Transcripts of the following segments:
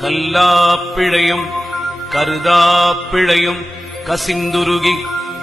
கல்லாப்பிழையும் கருதாப்பிழையும் கசிந்துருகி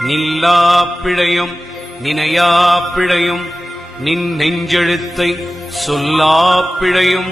நில்லாப்பிழையும் நினையாப்பிழையும் நின் நெஞ்செழுத்தை சொல்லாப்பிழையும்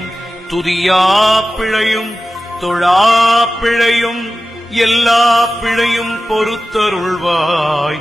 துதியாப்பிழையும் தொழாப்பிழையும் எல்லா பிழையும் பொறுத்தருள்வாய்.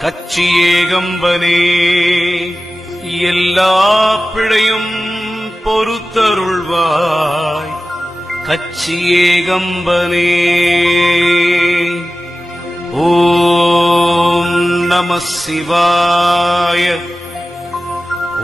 கச்சி ஏகம்பனே எல்லா பிழையும் பொறுத்தருள்வாய். கச்சி ஏகம்பனே. ஓம் நம சிவாய.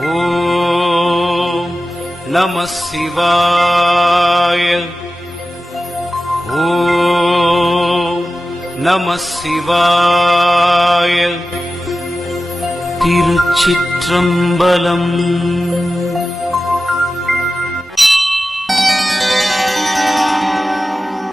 ஓம் நம சிவாய. ஓம் நம சிவாய. திருச்சிற்றம்பலம்.